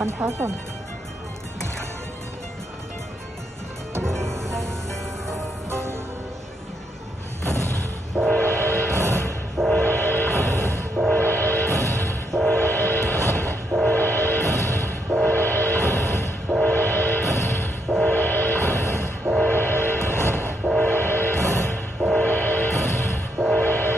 unpleasant